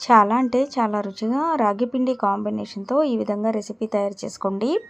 చాలా అంటే చాలా రుచిగా రాగి పిండి కాంబినేషన్తో ఈ విధంగా రెసిపీ తయారు చేసుకోండి.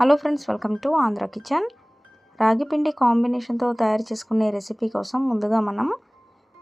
Hello friends welcome to Andhra kitchen రాగి పిండి కాంబినేషన్తో తయారు చేసుకునే రెసిపీ కోసం ముందుగా మనం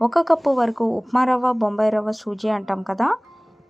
ఒక కప్పు వరకు ఉప్మా రవ్వ బొంబాయి రవ్వ సూజీ అంటాం కదా?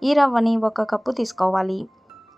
ఈ రవ్వని ఒక కప్పు తీసుకోవాలి.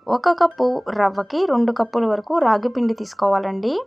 ఒక కప్పు రవ్వకి రెండు కప్పుల వరకు రాగి పిండి తీసుకోవాలండి.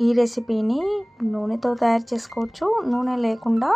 ఈ రెసిపీని నూనెతో తయారు చేసుకోవచ్చు. నూనె లేకుండా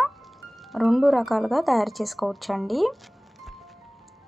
రెండు రకాలుగా తయారు చేసుకోవచ్చు అండి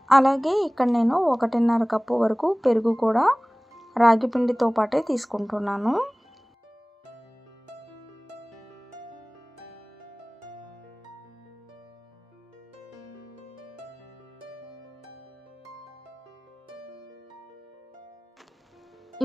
అలాగే ఇక్కడ నేను ఒకటిన్నర కప్పు వరకు పెరుగు కూడా రాగి పిండితో పాటే తీసుకుంటున్నాను.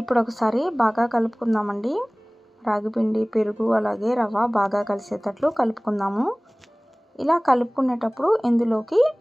ఇప్పుడు ఒకసారి బాగా కలుపుకుందామండి. రాగిపిండి పెరుగు అలాగే రవ్వ బాగా కలిసేటట్లు కలుపుకుందాము. ఇలా కలుపుకునేటప్పుడు ఇందులోకి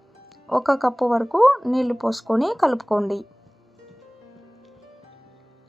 ఒక కప్పు వరకు నీళ్ళు పోసుకొని కలుపుకోండి.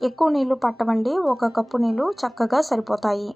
ఎక్కువ నీళ్ళు పట్టవండి. ఒక కప్పు నీళ్ళు చక్కగా సరిపోతాయి.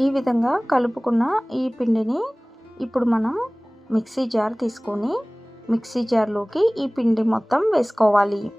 ఈ విధంగా కలుపుకున్న ఈ పిండిని ఇప్పుడు మనం మిక్సీ జార్ తీసుకొని మిక్సీ జార్లోకి ఈ పిండి మొత్తం వేసుకోవాలి.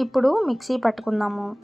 ఇప్పుడు మిక్సీ పట్టుకుందాము.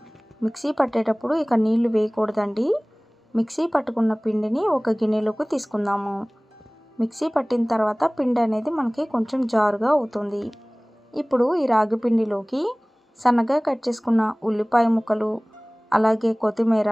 మిక్సీ పట్టేటప్పుడు ఇక నీళ్ళు వేయకూడదండి. మిక్సీ పట్టుకున్న పిండిని ఒక గిన్నెలోకి తీసుకుందాము. మిక్సీ పట్టిన తర్వాత పిండి అనేది మనకి కొంచెం జారుగా అవుతుంది. ఇప్పుడు ఈ రాగి పిండిలోకి సన్నగా కట్ చేసుకున్న ఉల్లిపాయ ముక్కలు అలాగే కొత్తిమీర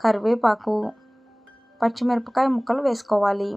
కరివేపాకు పచ్చిమిరపకాయ ముక్కలు వేసుకోవాలి.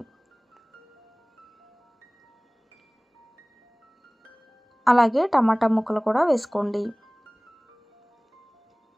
అలాగే టమాటా ముక్కలు కూడా వేసుకోండి.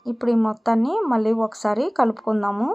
ఇప్పుడు ఈ మొత్తాన్ని మళ్ళీ ఒకసారి కలుపుకుందాము.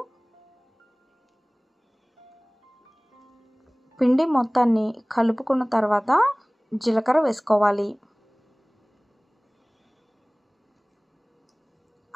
పిండి మొత్తాన్ని కలుపుకున్న తర్వాత జీలకర్ర వేసుకోవాలి.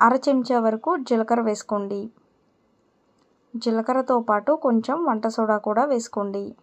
అర చెంచా వరకు జీలకర్ర వేసుకోండి. జీలకర్రతో పాటు కొంచెం వంట సోడా కూడా వేసుకోండి.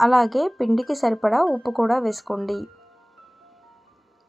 అలాగే పిండికి సరిపడా ఉప్పు కూడా వేసుకోండి.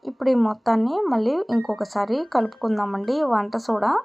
ఇప్పుడు ఈ మొత్తాన్ని మళ్ళీ ఇంకొకసారి కలుపుకుందామండి వంట సోడా.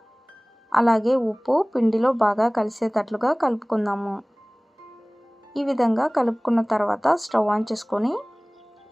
అలాగే ఉప్పు పిండిలో బాగా కలిసేటట్లుగా కలుపుకుందాము. ఈ విధంగా కలుపుకున్న తర్వాత స్టవ్ ఆన్ చేసుకొని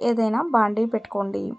ఏదైనా బాండీ పెట్టుకోండి.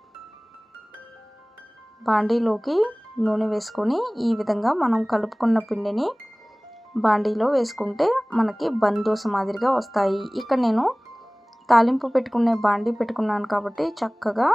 బాండీలోకి నూనె వేసుకొని ఈ విధంగా మనం కలుపుకున్న పిండిని బాండీలో వేసుకుంటే మనకి బందోస మాదిరిగా వస్తాయి. ఇక్కడ నేను తాలింపు పెట్టుకునే బాండీ పెట్టుకున్నాను కాబట్టి చక్కగా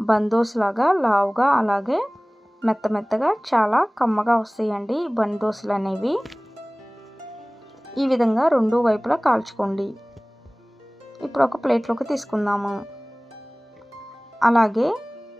బందోసలాగా లావుగా అలాగే మెత్త మెత్తగా చాలా కమ్మగా వస్తాయండి బందోసులు అనేవి. ఈ విధంగా రెండు వైపులా కాల్చుకోండి. ఇప్పుడు ఒక ప్లేట్లోకి తీసుకుందాము. అలాగే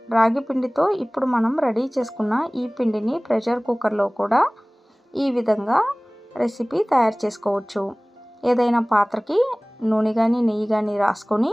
రాగి పిండితో ఇప్పుడు మనం రెడీ చేసుకున్న ఈ పిండిని ప్రెషర్ కుక్కర్లో కూడా ఈ విధంగా రెసిపీ తయారు చేసుకోవచ్చు. ఏదైనా పాత్రకి నూనె కానీ నెయ్యి కానీ రాసుకొని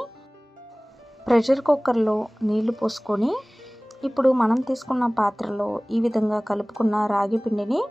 ప్రెషర్ కుక్కర్లో నీళ్ళు పోసుకొని ఇప్పుడు మనం తీసుకున్న పాత్రలో ఈ విధంగా కలుపుకున్న రాగి పిండిని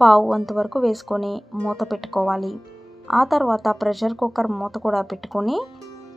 పావు వంతు వరకు వేసుకొని మూత పెట్టుకోవాలి. ఆ తర్వాత ప్రెషర్ కుక్కర్ మూత కూడా పెట్టుకొని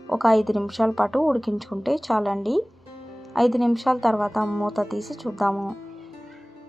ఒక ఐదు నిమిషాల పాటు ఉడికించుకుంటే చాలండి. ఐదు నిమిషాల తర్వాత మూత తీసి చూద్దాము.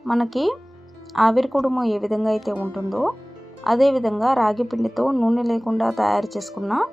మనకి ఆవిరి కుడుము ఏ విధంగా అయితే ఉంటుందో అదేవిధంగా రాగి పిండితో నూనె లేకుండా తయారు చేసుకున్న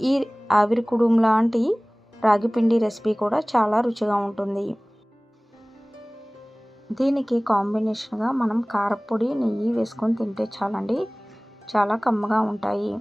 ఈ ఆవిరి కుడుం లాంటి రాగిపిండి రెసిపీ కూడా చాలా రుచిగా ఉంటుంది. దీనికి కాంబినేషన్గా మనం కారపొడి నెయ్యి వేసుకొని తింటే చాలండి చాలా కమ్మగా ఉంటాయి.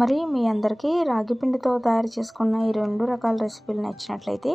మరి మీ అందరికీ రాగి పిండితో తయారు చేసుకున్న ఈ రెండు రకాల రెసిపీలు నచ్చినట్లయితే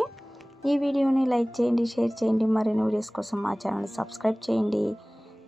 ఈ వీడియోని లైక్ చేయండి షేర్ చేయండి. మరిన్ని వీడియోస్ కోసం మా ఛానల్ సబ్స్క్రైబ్ చేయండి.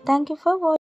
Thank you for watching